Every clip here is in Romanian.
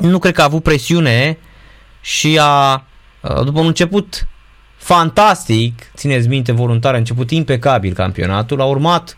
nu cred că a avut presiune și a, după un început fantastic, țineți minte, voluntar, a început impecabil campionatul, a urmat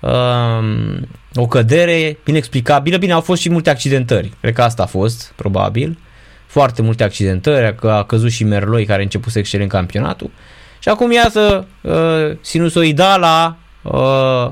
um, o cădere inexplicabilă, bine, au fost și multe accidentări, cred că asta a fost, probabil, foarte multe accidentări, că a căzut și Merloi care a început să excele în campionatul. Și acum iată uh, sinusoidala uh,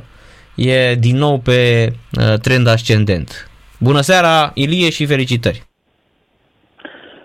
e din nou pe uh, trend ascendent. Bună seara, Ilie, și felicitări!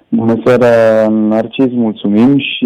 Bună seara, Narcis, mulțumim și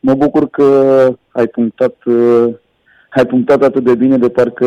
mă bucur că ai punctat, uh, ai punctat atât de bine de parcă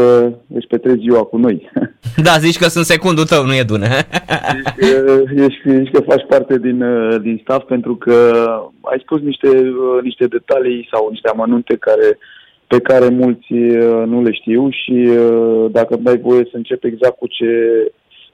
își petrezi ziua cu noi. Da, zici că sunt secundul tău, nu e dună. Zici că, ești, ești că faci parte din, uh, din staff pentru că ai spus niște, uh, niște detalii sau niște amănunte care, pe care mulți nu le știu și dacă îmi dai voie să încep exact cu ce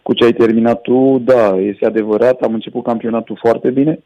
cu ce ai terminat tu, da, este adevărat, am început campionatul foarte bine.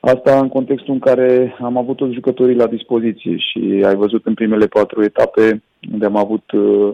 Asta în contextul în care am avut toți jucătorii la dispoziție și ai văzut în primele patru etape unde am avut uh,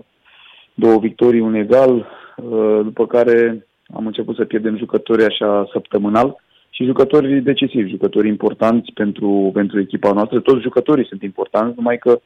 două victorii, un egal, uh, după care am început să pierdem jucători așa săptămânal și jucători decisivi, jucători importanți pentru, pentru echipa noastră. Toți jucătorii sunt importanți, numai că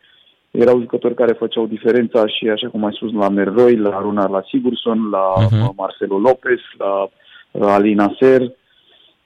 erau jucători care făceau diferența și, așa cum ai spus, la Merroi, la Runar, la Sigurson, la uh-huh. Marcelo Lopez, la uh, Ali Nasser.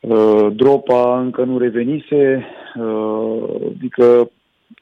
Uh, Dropa încă nu revenise, uh, adică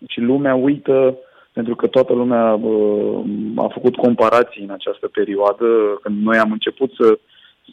și lumea uită, pentru că toată lumea uh, a făcut comparații în această perioadă, când noi am început să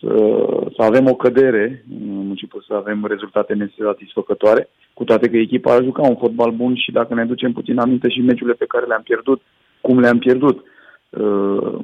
să, să avem o cădere, am început să avem rezultate nesatisfăcătoare, cu toate că echipa a jucat un fotbal bun și dacă ne ducem puțin aminte și meciurile pe care le-am pierdut, cum le-am pierdut. Uh,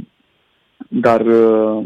dar uh,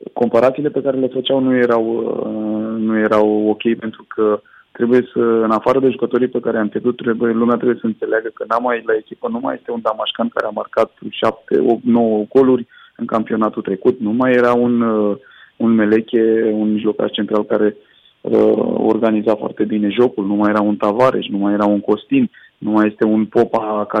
comparațiile pe care le făceau nu erau, uh, nu erau ok pentru că trebuie să, în afară de jucătorii pe care am pierdut, trebuie, lumea trebuie să înțeleagă că n mai la echipă nu mai este un Damașcan care a marcat 7, 8, 9 goluri în campionatul trecut, nu mai era un uh, un Meleche, un mijlocaș central care uh, organiza foarte bine jocul, nu mai era un Tavares, nu mai era un Costin, nu mai este un Popa ca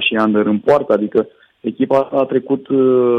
și Ander în poartă, adică echipa a trecut, uh,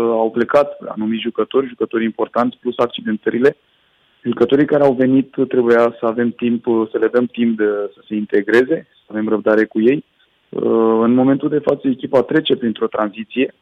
au plecat anumiți jucători, jucători importanți, plus accidentările. Jucătorii care au venit trebuia să avem timp, să le dăm timp de, să se integreze, să avem răbdare cu ei. Uh, în momentul de față, echipa trece printr-o tranziție,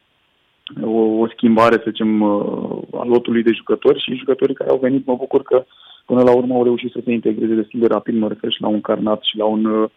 o, o schimbare, să zicem, uh, a lotului de jucători și jucătorii care au venit, mă bucur că până la urmă au reușit să se integreze destul de rapid, mă refer și la un Carnat și la un, uh,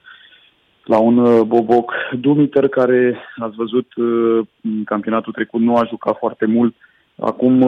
la un uh, Boboc. Dumiter, care ați văzut în campionatul trecut, nu a jucat foarte mult. Acum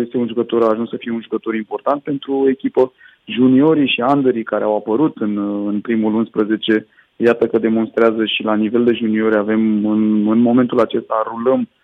este un jucător, a ajuns să fie un jucător important pentru echipă. Juniorii și underii care au apărut în, în primul 11, iată că demonstrează și la nivel de juniori avem în, în momentul acesta rulăm uh, uh,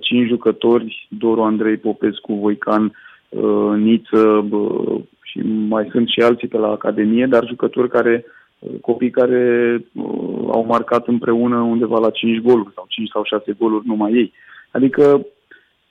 cinci jucători, Doru Andrei Popescu, Voican, uh, Niță uh, și mai sunt și alții pe la Academie, dar jucători care, uh, copii care uh, au marcat împreună undeva la 5 goluri sau 5 sau 6 goluri numai ei. Adică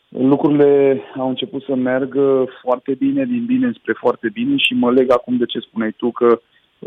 lucrurile au început să meargă foarte bine, din bine spre foarte bine și mă leg acum de ce spuneai tu că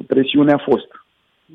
presiunea a fost.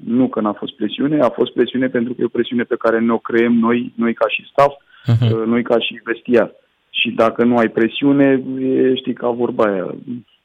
Nu că n-a fost presiune, a fost presiune pentru că e o presiune pe care ne o creăm noi, noi ca și staff, uh-huh. noi ca și vestiar. Și dacă nu ai presiune, e, știi, ca vorba aia,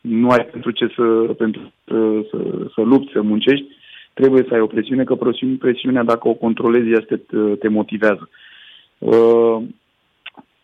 nu ai pentru ce să, pentru să, să, să lupți, să muncești, trebuie să ai o presiune, că presiunea, dacă o controlezi, este te, te motivează. Uh,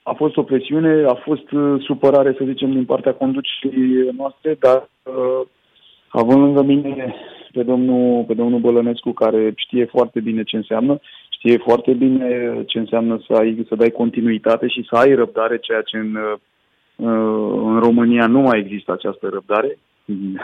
a fost o presiune, a fost uh, supărare, să zicem, din partea conducerii noastre, dar uh, având lângă mine pe domnul, pe domnul Bălănescu, care știe foarte bine ce înseamnă, știe foarte bine ce înseamnă să, ai, să dai continuitate și să ai răbdare, ceea ce în, uh, în România nu mai există această răbdare.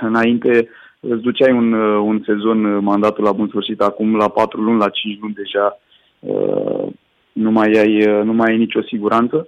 Înainte îți duceai un, uh, un sezon, uh, mandatul la bun sfârșit, acum la patru luni, la cinci luni deja nu mai ai, nu mai ai nicio siguranță.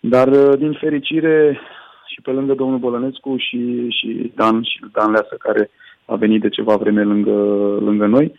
Dar, din fericire, și pe lângă domnul Bălănescu și, și Dan și Dan Leasă, care a venit de ceva vreme lângă, lângă noi,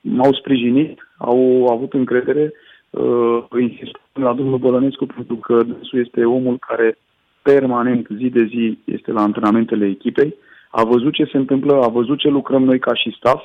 m-au sprijinit, au avut încredere, uh, insist la domnul Bălănescu pentru că dânsul este omul care permanent, zi de zi, este la antrenamentele echipei, a văzut ce se întâmplă, a văzut ce lucrăm noi ca și staff,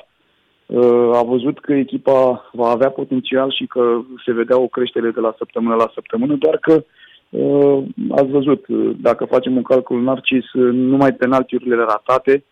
uh, a văzut că echipa va avea potențial și că se vedea o creștere de la săptămână la săptămână, doar că Uh, ați văzut, uh, dacă facem un calcul narcis, uh, numai penaltiurile ratate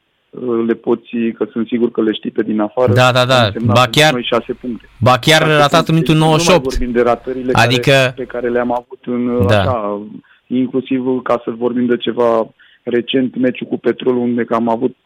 le poți, că sunt sigur că le știi pe din afară. Da, da, da. Ba chiar, noi 6 puncte. Ba chiar ratat în minutul 98. Nu vorbim de ratările adică... care, pe care le-am avut în da. așa, inclusiv ca să vorbim de ceva recent, meciul cu Petrolul, unde am avut 3-4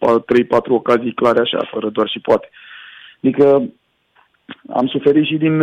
ocazii clare așa, fără doar și poate. Adică am suferit și din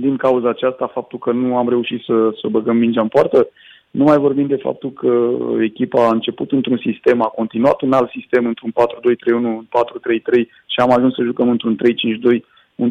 din cauza aceasta, faptul că nu am reușit să, să băgăm mingea în poartă. Nu mai vorbim de faptul că echipa a început într-un sistem, a continuat un alt sistem, într-un 4-2-3-1, un 4-3-3 și am ajuns să jucăm într-un 3-5-2. Un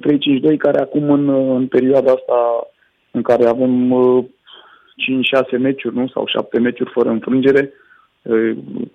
3-5-2 care acum în, în perioada asta în care avem 5-6 meciuri, nu? Sau 7 meciuri fără înfrângere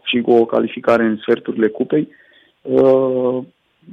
și cu o calificare în sferturile cupei,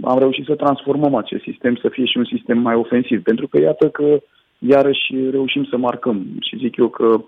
am reușit să transformăm acest sistem să fie și un sistem mai ofensiv. Pentru că iată că iarăși reușim să marcăm și zic eu că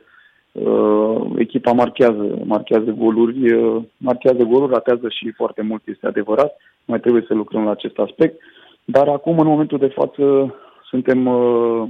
uh, echipa marchează, marchează goluri, uh, marchează goluri, ratează și foarte mult, este adevărat. Mai trebuie să lucrăm la acest aspect. Dar acum, în momentul de față, suntem, uh,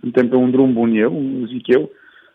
suntem pe un drum bun eu, zic eu.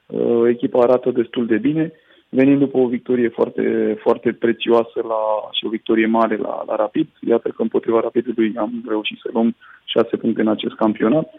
Uh, echipa arată destul de bine. Uh, venim după o victorie foarte, foarte prețioasă la, și o victorie mare la, la Rapid. Iată că împotriva Rapidului am reușit să luăm șase puncte în acest campionat.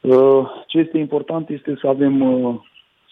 Uh, ce este important este să avem, uh,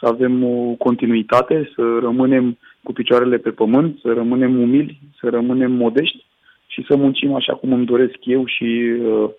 să avem o continuitate, să rămânem cu picioarele pe pământ, să rămânem umili, să rămânem modești și să muncim așa cum îmi doresc eu și uh,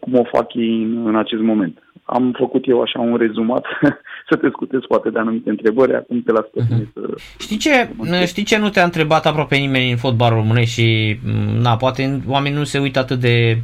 cum o fac ei în, în acest moment. Am făcut eu așa un rezumat să te scutezi poate de anumite întrebări, acum te las pe uh-huh. să... Știi ce, știi ce nu te-a întrebat aproape nimeni în fotbalul românesc și na, poate oamenii nu se uită atât de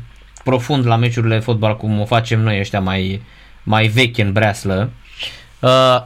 profund la meciurile de fotbal cum o facem noi ăștia mai, mai vechi în breaslă. Uh,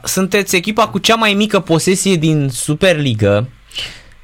sunteți echipa cu cea mai mică posesie din Superliga,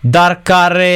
dar care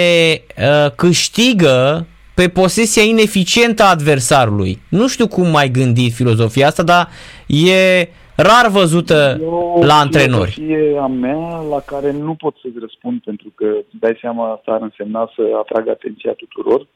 uh, câștigă pe posesia ineficientă a adversarului. Nu știu cum mai gândit filozofia asta, dar e rar văzută Eu, la antrenori. E a mea la care nu pot să-ți răspund pentru că dai seama asta ar însemna să atrag atenția tuturor.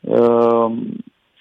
Uh,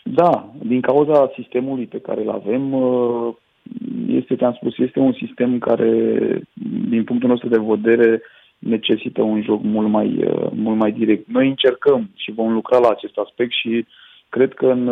da, din cauza sistemului pe care îl avem, uh, este, te-am spus, este un sistem care, din punctul nostru de vedere, necesită un joc mult mai, uh, mult mai direct. Noi încercăm și vom lucra la acest aspect și cred că în,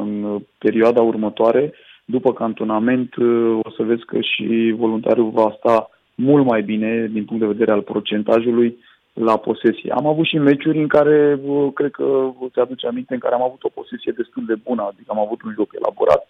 în perioada următoare după cantonament uh, o să vezi că și voluntariul va sta mult mai bine din punct de vedere al procentajului la posesie. Am avut și meciuri în care, uh, cred că ți aduce aminte, în care am avut o posesie destul de bună, adică am avut un joc elaborat,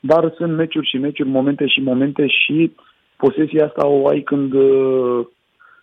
dar sunt meciuri și meciuri, momente și momente și posesia asta o ai când uh,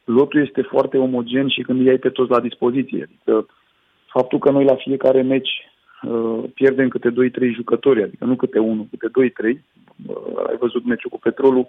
lotul este foarte omogen și când îi ai pe toți la dispoziție. Adică faptul că noi la fiecare meci Uh, pierdem câte 2-3 jucători, adică nu câte unul, câte 2-3. Uh, ai văzut meciul cu Petrolul,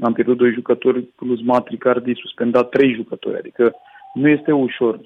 am pierdut 2 jucători plus Matricardi suspendat 3 jucători, adică nu este ușor.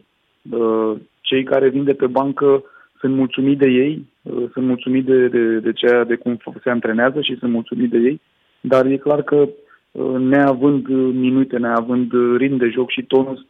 Uh, cei care vin de pe bancă sunt mulțumiți de ei, sunt mulțumiți de, de, de, ceea, de cum se antrenează și sunt mulțumiți de ei, dar e clar că neavând minute, neavând ritm de joc și tonus,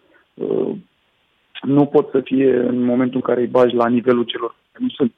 nu pot să fie în momentul în care îi bagi la nivelul celor care nu sunt.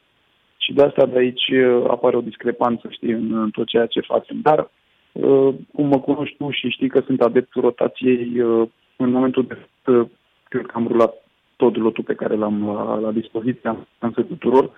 Și de asta de aici uh, apare o discrepanță, știi, în, în tot ceea ce facem. Dar, uh, cum mă cunoști tu și știi că sunt adeptul rotației, uh, în momentul de față, cred că am rulat tot lotul pe care l-am la, la dispoziție, am să tuturor.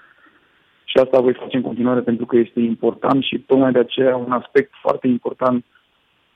Și asta voi face în continuare pentru că este important și tocmai de aceea un aspect foarte important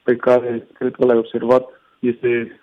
pe care cred că l-ai observat este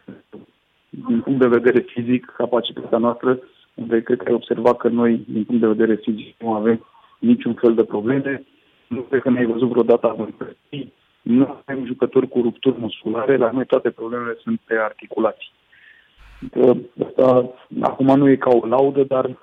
din punct de vedere fizic, capacitatea noastră, unde cred că ai observat că noi, din punct de vedere fizic, nu avem niciun fel de probleme. Nu cred că ne-ai văzut vreodată având Nu avem jucători cu rupturi musculare, la noi toate problemele sunt pe articulații. Că asta, acum nu e ca o laudă, dar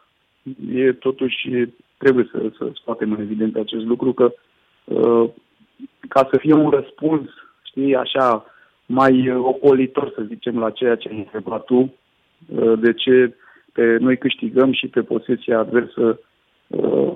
e totuși trebuie să, să scoatem în evidență acest lucru, că uh, ca să fie un răspuns, știi, așa, mai uh, ocolitor, să zicem, la ceea ce ai întrebat tu, uh, de ce pe noi câștigăm și pe posesia adversă uh,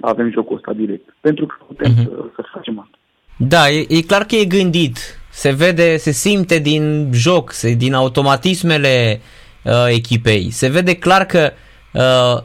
avem jocul ăsta direct. Pentru că putem uh-huh. să, să facem asta. Da, e, e clar că e gândit. Se vede, se simte din joc, se, din automatismele uh, echipei. Se vede clar că uh,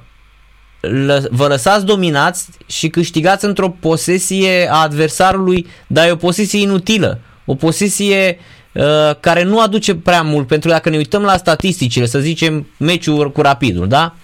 lă, vă lăsați dominați și câștigați într-o posesie a adversarului, dar e o posesie inutilă o posesie uh, care nu aduce prea mult, pentru că dacă ne uităm la statisticile, să zicem meciul cu Rapidul, da?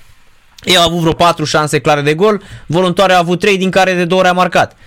Ei au avut vreo 4 șanse clare de gol, voluntoare au avut 3 din care de două ori a marcat.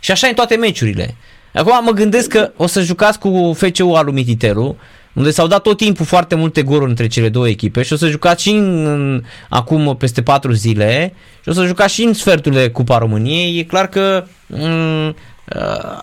Și așa în toate meciurile. Acum mă gândesc că o să jucați cu FCU Alumititeru, unde s-au dat tot timpul foarte multe goluri între cele două echipe și o să jucați și în, în, acum peste 4 zile și o să jucați și în sferturile Cupa României. E clar că m- mm, uh,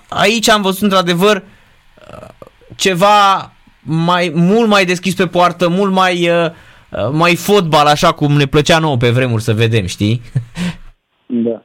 aici am văzut într-adevăr uh, ceva mai, mult mai deschis pe poartă, mult mai, uh, mai fotbal, așa cum ne plăcea nouă pe vremuri să vedem, știi? Da,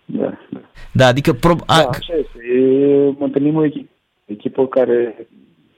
da. Da, adică... Pro- da, așa este. E, mă întâlnim o echipă, echipă care,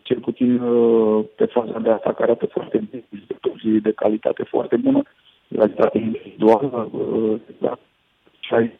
cel puțin uh, pe faza de atac, arată foarte bine, jucători de calitate foarte bună, calitate individuală, uh, da, și ai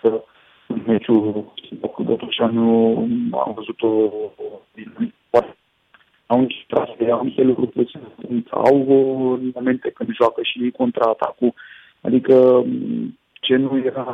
să în meciul cu Botoșanu am văzut-o foarte au niște trase, au niște lucruri au momente când joacă și contraatacul, adică ce nu era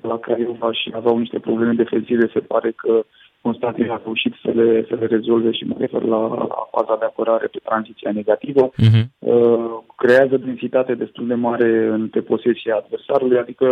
la Craiova și aveau niște probleme defensive, se pare că Constantin a reușit să le, să le rezolve și mă refer la, la faza de apărare pe tranziția negativă. Uh-huh. Uh, creează densitate destul de mare în pe posesia adversarului, adică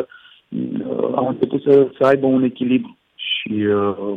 uh, au început să, să aibă un echilibru și uh,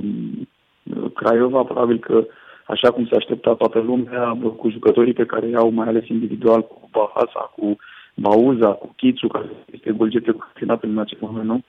Craiova probabil că așa cum se aștepta toată lumea, cu jucătorii pe care i-au, mai ales individual, cu Bahasa, cu Bauza, cu Chițu, care este golgete cu campionatul în acest moment, nu?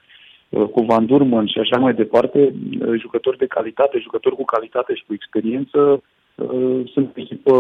Uh, cu Van Durman și așa mai departe, uh, jucători de calitate, jucători cu calitate și cu experiență, uh, sunt o echipă,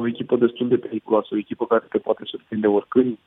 o echipă destul de periculoasă, o echipă care te poate surprinde oricând,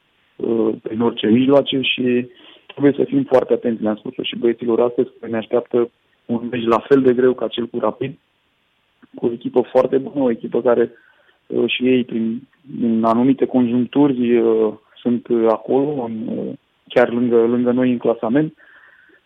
prin orice mijloace și trebuie să fim foarte atenți. Le-am spus și băieților astăzi că ne așteaptă un meci la fel de greu ca cel cu Rapid, cu o echipă foarte bună, o echipă care și ei, prin, prin anumite conjuncturi, sunt uh, acolo, în, uh, chiar lângă, lângă noi în clasament.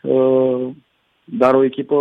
Uh, dar o echipă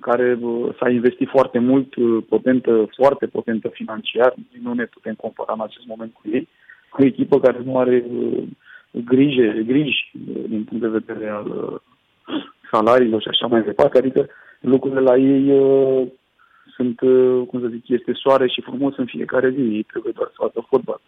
care s-a investit foarte mult, potentă, foarte potentă financiar, nu ne putem compara în acest moment cu ei, cu o echipă care nu are grijă, griji din punct de vedere al salariilor și așa mai departe, adică lucrurile la ei sunt, cum să zic, este soare și frumos în fiecare zi, ei trebuie doar să facă fotbal.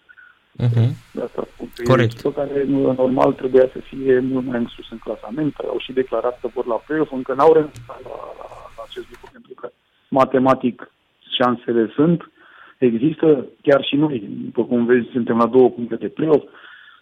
Uh-huh. De asta spun că Corect. e care normal trebuia să fie mult mai în sus în clasament, au și declarat că vor la play-off, încă n-au renunțat la, la, la acest lucru, pentru că matematic șansele sunt, există, chiar și noi, după cum vezi, suntem la două puncte de play-off,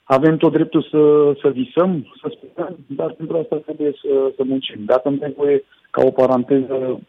avem tot dreptul să, să visăm, să sperăm, dar pentru asta trebuie să, să muncim. Dacă îmi nevoie ca o paranteză,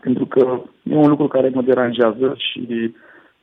pentru că e un lucru care mă deranjează și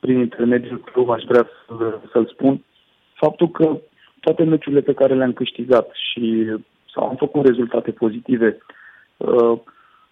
prin intermediul club, aș vrea să, să-l spun, faptul că toate meciurile pe care le-am câștigat și sau am făcut rezultate pozitive, uh,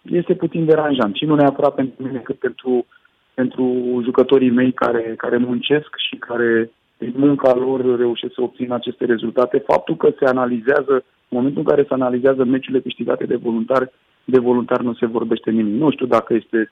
este puțin deranjant și nu neapărat pentru mine, cât pentru, pentru jucătorii mei care, care muncesc și care prin munca lor reușesc să obțină aceste rezultate. Faptul că se analizează, în momentul în care se analizează meciurile câștigate de voluntari, de voluntari nu se vorbește nimic. Nu știu dacă este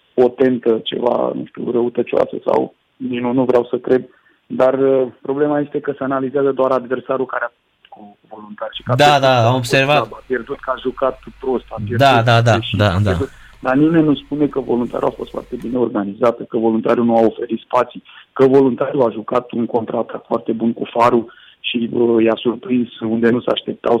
potentă, ceva, nu știu, răutăcioasă sau nici nu, nu vreau să cred, dar uh, problema este că se analizează doar adversarul care a cu voluntari. Și că da, da, am observat. A pierdut că a jucat prost, a pierdut da, da, da, da, da. Dar nimeni nu spune că voluntarul a fost foarte bine organizat, că voluntarul nu a oferit spații, că voluntarul a jucat un contract foarte bun cu farul și uh, i-a surprins unde nu se așteptau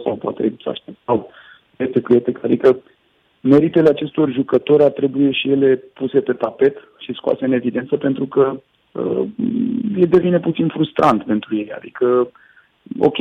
sau poate nu se așteptau. Este că, este că, adică meritele acestor jucători ar trebui și ele puse pe tapet și scoase în evidență pentru că uh, e devine puțin frustrant pentru ei. Adică, ok,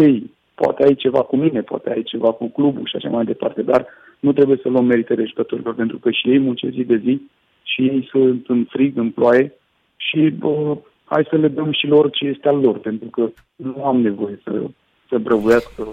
poate ai ceva cu mine, poate ai ceva cu clubul și așa mai departe, dar nu trebuie să luăm meritele jucătorilor pentru că și ei muncesc zi de zi și ei sunt în frig, în ploaie și uh, hai să le dăm și lor ce este al lor, pentru că nu am nevoie să, să brăvuiască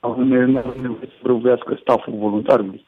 am nevoie să brăvuiască staful voluntarului pe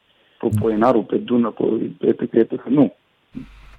Poenarul, pe Dună, pe, pe, pe, pe, pe nu.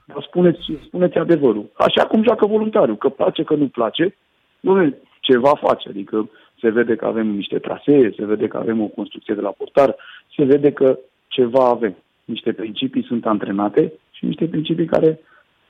Dar spuneți, spuneți adevărul. Așa cum joacă voluntariul, că place, că nu place, nu ceva face, adică se vede că avem niște trasee, se vede că avem o construcție de la portar, se vede că ceva avem. Niște principii sunt antrenate și niște principii care,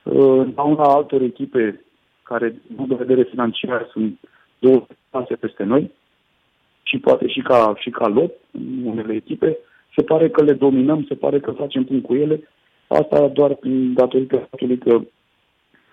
uh, la una altor echipe care, din punct de vedere financiar, sunt două clase peste noi și poate și ca, și ca lot în unele echipe, se pare că le dominăm, se pare că facem punct cu ele. Asta doar prin datorită faptului că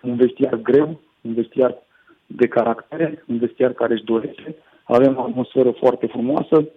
un vestiar greu, un vestiar de caractere, un vestiar care își dorește, avem o atmosferă foarte frumoasă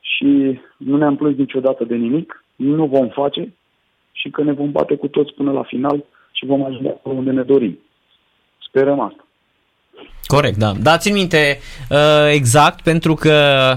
și nu ne-am plâns niciodată de nimic, nu vom face și că ne vom bate cu toți până la final și vom ajunge acolo unde ne dorim. Sperăm asta. Corect, da. Da, țin minte uh, exact pentru că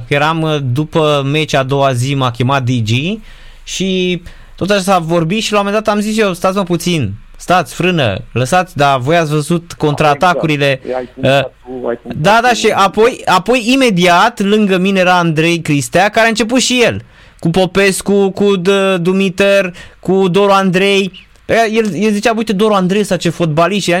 eram uh, după meci a doua zi, m-a chemat DG și tot așa s-a vorbit și la un moment dat am zis eu, stați mă puțin, stați, frână, lăsați, da, voi ați văzut contraatacurile. Exact. Uh, da, da, și apoi, apoi imediat lângă mine era Andrei Cristea, care a început și el cu Popescu, cu Dumiter, cu Doru Andrei. El, el zicea, uite, Doru Andrei ăsta ce fotbalist și i-am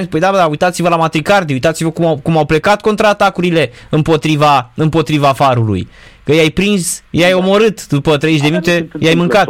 zis, păi da, da, uitați-vă la Matricardi, uitați-vă cum au, cum au plecat contraatacurile împotriva, împotriva farului. Că i-ai prins, i-ai omorât după 30 de minute, i-ai mâncat.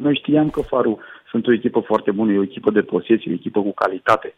Noi știam că farul sunt o echipă foarte bună, e o echipă de posesie, o echipă cu calitate.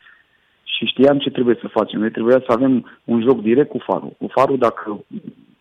Și știam ce trebuie să facem. Noi trebuia să avem un joc direct cu farul. Cu farul, dacă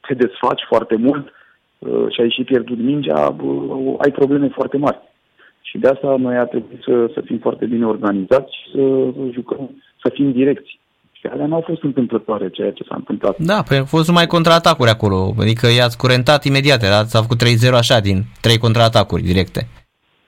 te desfaci foarte mult uh, și ai și pierdut mingea, uh, ai probleme foarte mari. Și de asta noi a trebuit să, să fim foarte bine organizați și să jucăm, să fim direcți. Și alea nu au fost întâmplătoare ceea ce s-a întâmplat. Da, păi au fost numai contraatacuri acolo, adică i-ați curentat imediat, s-a făcut 3-0 așa din 3 contraatacuri directe.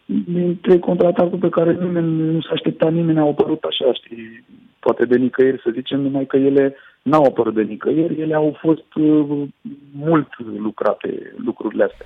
Din trei contraatacuri pe care nimeni nu s-a așteptat, nimeni au apărut așa, știi, poate de nicăieri, să zicem, numai că ele n-au apărut de nicăieri, ele au fost uh, mult lucrate, lucrurile astea.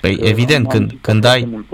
Păi evident, când, când ai,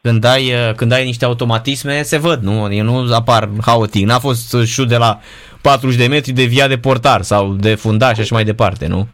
când ai, uh, când ai niște automatisme, se văd, nu? Eu nu apar haotic. N-a fost șut de la 40 de metri de via de portar sau de fundaș și așa mai departe, nu?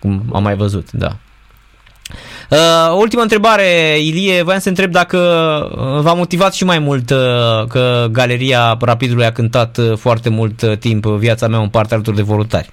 Cum am mai văzut, da. Uh, ultima întrebare, Ilie, voiam să întreb dacă uh, v-a motivat și mai mult uh, că Galeria Rapidului a cântat uh, foarte mult uh, timp viața mea în partea alături de voluntari.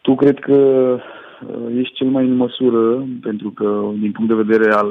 Tu cred că ești cel mai în măsură, pentru că din punct de vedere al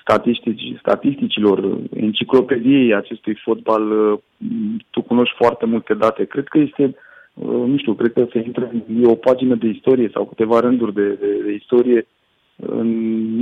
statistici, statisticilor, enciclopediei acestui fotbal, tu cunoști foarte multe date. Cred că este, nu știu, cred că se intră în o pagină de istorie sau câteva rânduri de, de, de istorie.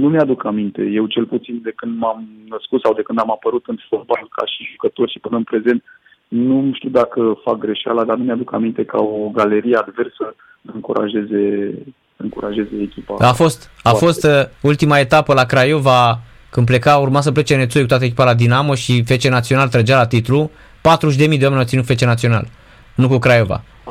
Nu mi-aduc aminte, eu cel puțin de când m-am născut sau de când am apărut în fotbal ca și jucător și până în prezent, nu știu dacă fac greșeala, dar nu mi-aduc aminte ca o galerie adversă încurajeze încurajeze echipa. A fost, a fost uh, ultima etapă la Craiova când pleca, urma să plece Nețui cu toată echipa la Dinamo și FC Național trăgea la titlu. 40.000 de oameni au ținut FC Național, nu cu Craiova. A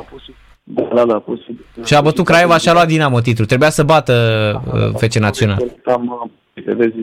posibil. Da, da, da, posibil. Și a bătut Craiova și a luat Dinamo titlul. Trebuia să bată da, da, FC Național. Am, vezi,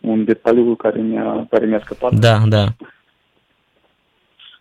un detaliu care mi-a, care mi-a scăpat. Da, da.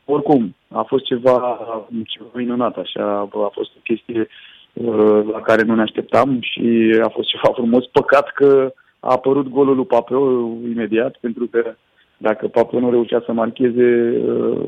Oricum, a fost ceva, ceva minunat, așa, a fost o chestie uh, la care nu ne așteptam și a fost ceva frumos. Păcat că a apărut golul lui Papeu imediat, pentru că dacă Papeu nu reușea să marcheze, uh,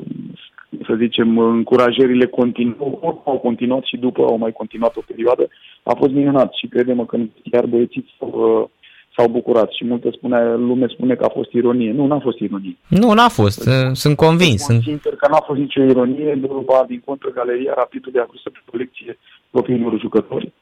să zicem, încurajările continuă, au continuat și după au mai continuat o perioadă, a fost minunat și credem că chiar băieții s-au, uh, s-au bucurat și multe spune, lume spune că a fost ironie. Nu, n-a fost ironie. Nu, n-a fost, uh, sunt convins. Sunt sincer că n-a fost nicio ironie, după, din contră, Galeria Rapidului a vrut să colecție propriilor jucători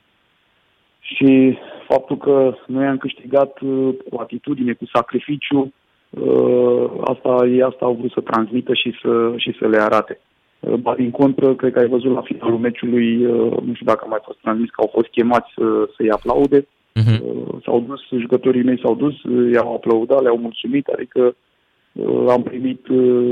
și faptul că noi am câștigat uh, cu atitudine, cu sacrificiu, uh, asta, ei asta au vrut să transmită și să, și să le arate. Uh, ba din contră, cred că ai văzut la finalul meciului, nu știu dacă a mai fost transmis, că au fost chemați să, să-i aplaude. Uh-huh. S-au dus, jucătorii mei s-au dus, i-au aplaudat, le-au mulțumit, adică am primit,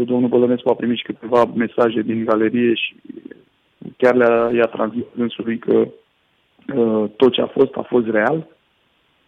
domnul Bălănescu a primit și câteva mesaje din galerie și chiar le-a, i-a transmis însului că tot ce a fost, a fost real.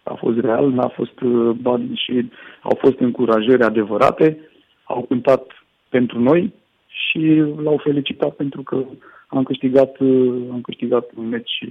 A fost real, n-a fost uh, bani și au fost încurajări adevărate. Au cântat pentru noi și l-au felicitat pentru că am câștigat, uh, am câștigat un meci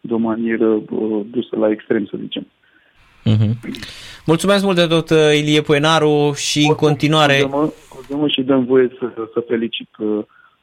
de o manieră uh, dusă la extrem, să zicem. Mm-hmm. Mulțumesc mult de tot, Ilie Puenaru, și în continuare... Scuză-mă și dăm voie să, să felicit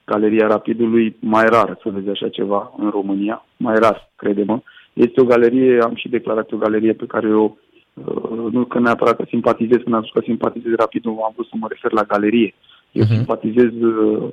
Galeria Rapidului, mai rar să vezi așa ceva în România, mai rar, crede-mă. Este o galerie, am și declarat o galerie pe care eu, uh, nu că neapărat că simpatizez, când am spus că simpatizez Rapidul, am vrut să mă refer la galerie. Eu uh-huh. simpatizez uh,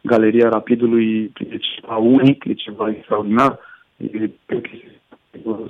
Galeria Rapidului, e ceva unic, e ceva extraordinar, e,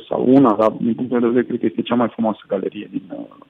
sau una, dar din punct de vedere cred că este cea mai frumoasă galerie din, uh,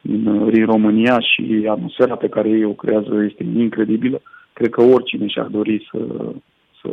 din, din România și atmosfera pe care ei o creează este incredibilă. Cred că oricine și-ar dori să, să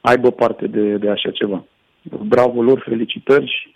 aibă parte de, de așa ceva. Bravo lor, felicitări și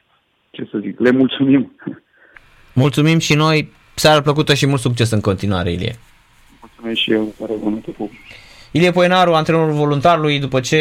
ce să zic, le mulțumim. Mulțumim și noi, seara plăcută și mult succes în continuare, Ilie. Mulțumesc și eu, care Ilie Poenaru, antrenorul voluntarului, după ce